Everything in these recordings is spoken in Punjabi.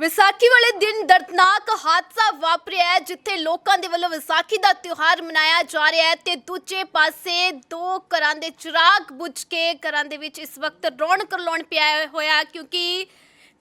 ਵਿਸਾਖੀ ਵਾਲੇ ਦਿਨ ਦਰਦਨਾਕ ਹਾਦਸਾ ਵਾਪਰਿਆ ਹੈ, ਜਿੱਥੇ ਲੋਕਾਂ ਦੇ ਵੱਲੋਂ ਵਿਸਾਖੀ ਦਾ ਤਿਉਹਾਰ ਮਨਾਇਆ ਜਾ ਰਿਹਾ ਹੈ ਤੇ ਦੂਜੇ ਪਾਸੇ ਦੋ ਘਰਾਂ ਦੇ ਚਿਰਾਗ ਬੁਝ ਕੇ ਘਰਾਂ ਦੇ ਵਿੱਚ ਇਸ ਵਕਤ ਰੌਣਕ ਰਲਾਉਣ ਪਿਆ ਹੋਇਆ ਕਿਉਂਕਿ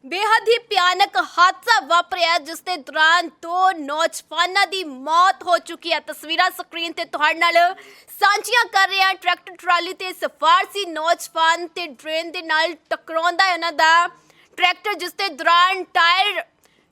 ਬੇਹੱਦ ਹੀ ਭਿਆਨਕ ਹਾਦਸਾ ਵਾਪਰਿਆ ਜਿਸ ਦੇ ਦੌਰਾਨ ਦੋ ਨੌਜਵਾਨਾਂ ਦੀ ਮੌਤ ਹੋ ਚੁੱਕੀ ਹੈ। ਤਸਵੀਰਾਂ ਸਕਰੀਨ ਤੇ ਤੁਹਾਡੇ ਨਾਲ ਸਾਂਝੀਆਂ ਕਰ ਰਹੇ ਹਾਂ। ਟਰੈਕਟਰ ਟਰਾਲੀ ਤੇ ਸਵਾਰ ਸੀ ਨੌਜਵਾਨ ਤੇ ਡਰੇਨ ਦੇ ਨਾਲ ਟਕਰਾਉਂਦਾ ਹੈ, ਉਹਨਾਂ ਦਾ ਟਰੈਕਟਰ ਜਿਸ ਦੇ ਦੌਰਾਨ ਟਾਇਰ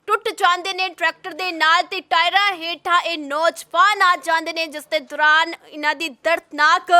ਟੁੱਟ ਜਾਂਦੇ ਨੇ, ਟਰੈਕਟਰ ਦੇ ਨਾਲ ਤੇ ਟਾਇਰਾਂ ਹੇਠਾਂ ਇਹ ਨੌਜਵਾਨ ਆ ਜਾਂਦੇ ਨੇ, ਜਿਸ ਦੇ ਦੌਰਾਨ ਇਹਨਾਂ ਦੀ ਦਰਦਨਾਕ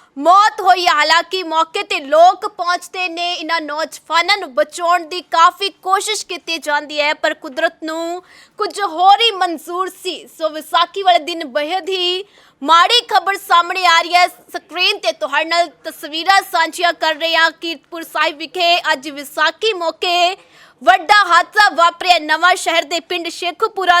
ਮੌਤ ਹੋਈ। ਹੈ। ਹਾਲਾਂਕਿ ਮੌਕੇ ਤੇ ਲੋਕ ਪਹੁੰਚਦੇ ਨੇ। ਇਹਨਾਂ ਨੌਜਵਾਨਾਂ ਨੂੰ ਬਚਾਉਣ ਦੀ ਕਾਫੀ ਕੋਸ਼ਿਸ਼ ਕੀਤੀ ਜਾਂਦੀ ਹੈ, ਪਰ ਕੁਦਰਤ ਨੂੰ ਕੁਝ ਹੋਰ ਹੀ ਮਨਜ਼ੂਰ ਸੀ। ਸੋ ਵਿਸਾਖੀ ਵਾਲੇ ਦਿਨ ਬੇਹੱਦ ਹੀ ਮਾੜੀ ਖਬਰ ਸਾਹਮਣੇ ਆ ਰਹੀ ਹੈ। ਸਕਰੀਨ ਤੇ ਤੁਹਾਡੇ ਨਾਲ ਤਸਵੀਰਾਂ ਸਾਂਝੀਆਂ ਕਰ ਰਹੇ ਹਾਂ। ਕੀਰਤਪੁਰ ਸਾਹਿਬ ਵਿਖੇ ਅੱਜ ਵਿਸਾਖੀ ਮੌਕੇ ਵੱਡਾ ਹਾਦਸਾ ਵਾਪਰਿਆ। ਨਵਾਂ ਸ਼ਹਿਰ ਦੇ ਪਿੰਡ ਸ਼ੇਖੂਪੁਰਾ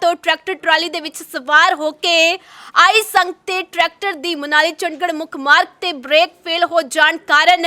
ਤੋਂ ਟਰੈਕਟਰ ਟਰਾਲੀ ਦੇ ਵਿੱਚ ਸਵਾਰ ਹੋ ਕੇ ਆਈ ਸੰਗਤ ਤੇ ਟਰੈਕਟਰ ਦੀ ਮਨਾਲੀ ਚੰਡੀਗੜ੍ਹ ਮੁੱਖ ਮਾਰਗ ਤੇ ਬ੍ਰੇਕ ਫੇਲ ਹੋ ਜਾਣ ਕਾਰਨ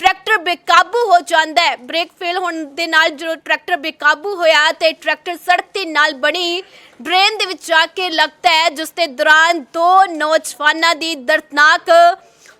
ਟਰੈਕਟਰ ਬੇਕਾਬੂ ਹੋ ਜਾਂਦਾ ਹੈ। ਬ੍ਰੇਕ ਫੇਲ ਹੋਣ ਦੇ ਨਾਲ ਜਦੋਂ ਟਰੈਕਟਰ ਬੇਕਾਬੂ ਹੋਇਆ ਤੇ ਟਰੈਕਟਰ ਸੜਕ ਦੇ ਨਾਲ ਬਣੀ, ਡਰੇਨ ਦੇ ਵਿੱਚ ਜਾ ਕੇ ਲੱਗਦਾ ਹੈ, ਜਿਸ ਦੇ ਦੌਰਾਨ ਦੋ ਨੌਜਵਾਨਾਂ ਦੀ ਦਰਦਨਾਕ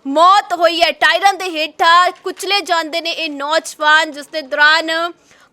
ਮੌਤ ਹੋਈ ਹੈ। ਟਾਇਰਾਂ ਦੇ ਹੇਠਾਂ ਕੁਚਲੇ ਜਾਂਦੇ ਨੇ ਇਹ ਨੌਜਵਾਨ, ਜਿਸ ਦੇ ਦੌਰਾਨ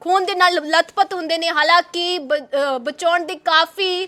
ਖੂਨ ਦੇ ਨਾਲ ਲਥਪਥ ਹੁੰਦੇ ਨੇ, ਹਾਲਾਂਕਿ ਬ- ਬਚਾਉਣ ਦੀ ਕਾਫੀ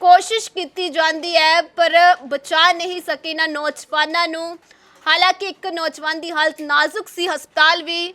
ਕੋਸ਼ਿਸ਼ ਕੀਤੀ ਜਾਂਦੀ ਹੈ, ਪਰ ਬਚਾ ਨਹੀਂ ਸਕੇ ਇਹਨਾਂ ਨੌਜਵਾਨਾਂ ਨੂੰ। ਹਾਲਾਂਕਿ ਇੱਕ ਨੌਜਵਾਨ ਦੀ ਹਾਲਤ ਨਾਜ਼ੁਕ ਸੀ, ਹਸਪਤਾਲ ਵੀ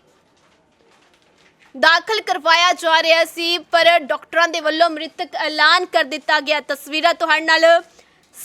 ਦਾਖਲ ਕਰਵਾਇਆ ਜਾ ਰਿਹਾ ਸੀ, ਪਰ ਡਾਕਟਰਾਂ ਦੇ ਵੱਲੋਂ ਮ੍ਰਿਤਕ ਐਲਾਨ ਕਰ ਦਿੱਤਾ ਗਿਆ। ਤਸਵੀਰਾਂ ਤੁਹਾਡੇ ਨਾਲ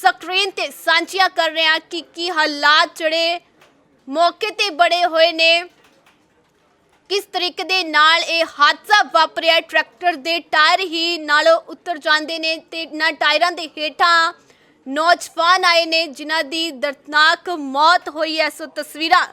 ਸਕਰੀਨ ਤੇ ਸਾਂਝੀਆਂ ਕਰ ਰਹੇ ਹਾਂ ਕਿ ਕੀ ਹਾਲਾਤ ਜਿਹੜੇ ਮੌਕੇ ਤੇ ਬੜੇ ਹੋਏ ਨੇ। ਕਿਸ ਤਰੀਕੇ ਦੇ ਨਾਲ ਇਹ ਹਾਦਸਾ ਵਾਪਰਿਆ? ਟਰੈਕਟਰ ਦੇ ਟਾਇਰ ਹੀ ਨਾਲੋਂ ਉਤਰ ਜਾਂਦੇ ਨੇ ਤੇ ਨਾ ਟਾਇਰਾਂ ਦੇ ਹੇਠਾਂ ਨੌਜਵਾਨ ਆਏ ਨੇ, ਜਿਨ੍ਹਾਂ ਦੀ ਦਰਦਨਾਕ ਮੌਤ ਹੋਈ ਹੈ। ਸੋ ਤਸਵੀਰਾਂ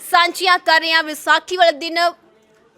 ਸਾਂਝੀਆਂ ਕਰ ਰਹੇ ਹਾਂ ਵਿਸਾਖੀ ਵਾਲੇ ਦਿਨ।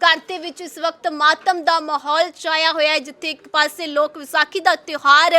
ਘਰ ਦੇ ਵਿੱਚ ਇਸ ਵਕਤ ਮਾਤਮ ਦਾ ਮਾਹੌਲ ਛਾਇਆ ਹੋਇਆ ਹੈ, ਜਿੱਥੇ ਇੱਕ ਪਾਸੇ ਲੋਕ ਵਿਸਾਖੀ ਦਾ ਤਿਉਹਾਰ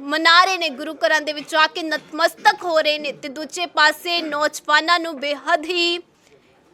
ਮਨਾ ਰਹੇ ਨੇ, ਗੁਰੂ ਘਰਾਂ ਦੇ ਵਿੱਚ ਆ ਕੇ ਨਤਮਸਤਕ ਹੋ ਰਹੇ ਨੇ ਤੇ ਦੂਜੇ ਪਾਸੇ ਨੌਜਵਾਨਾਂ ਨੂੰ ਬੇਹੱਦ ਹੀ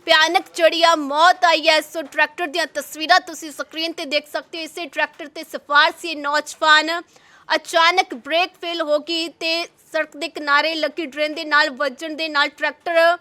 ਭਿਆਨਕ ਜਿਹੜੀ ਆ ਮੌਤ ਆਈ ਹੈ। ਸੋ ਟਰੈਕਟਰ ਦੀਆਂ ਤਸਵੀਰਾਂ ਤੁਸੀਂ ਸਕਰੀਨ ਤੇ ਦੇਖ ਸਕਦੇ ਹੋ। ਇਸੇ ਟਰੈਕਟਰ ਤੇ ਸਫਾਰ ਸੀ ਇਹ ਨੌਜਵਾਨ। ਅਚਾਨਕ ਬ੍ਰੇਕ ਫੇਲ ਹੋ ਗਈ ਤੇ ਸੜਕ ਦੇ ਕਿਨਾਰੇ ਲੱਗੀ ਡਰੇਨ ਦੇ ਨਾਲ ਵੱਜਣ ਦੇ ਨਾਲ ਟਰੈਕਟਰ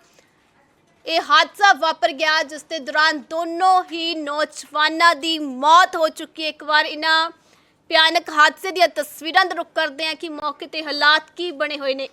ਇਹ ਹਾਦਸਾ ਵਾਪਰ ਗਿਆ, ਜਿਸ ਦੇ ਦੌਰਾਨ ਦੋਨੋਂ ਹੀ ਨੌਜਵਾਨਾਂ ਦੀ ਮੌਤ ਹੋ ਚੁੱਕੀ ਹੈ। ਇੱਕ ਵਾਰ ਇਹਨਾਂ ਭਿਆਨਕ ਹਾਦਸੇ ਦੀਆਂ ਤਸਵੀਰਾਂ ਦਾ ਰੁਖ ਕਰਦੇ ਹਾਂ ਕਿ ਮੌਕੇ ਤੇ ਹਾਲਾਤ ਕੀ ਬਣੇ ਹੋਏ ਨੇ।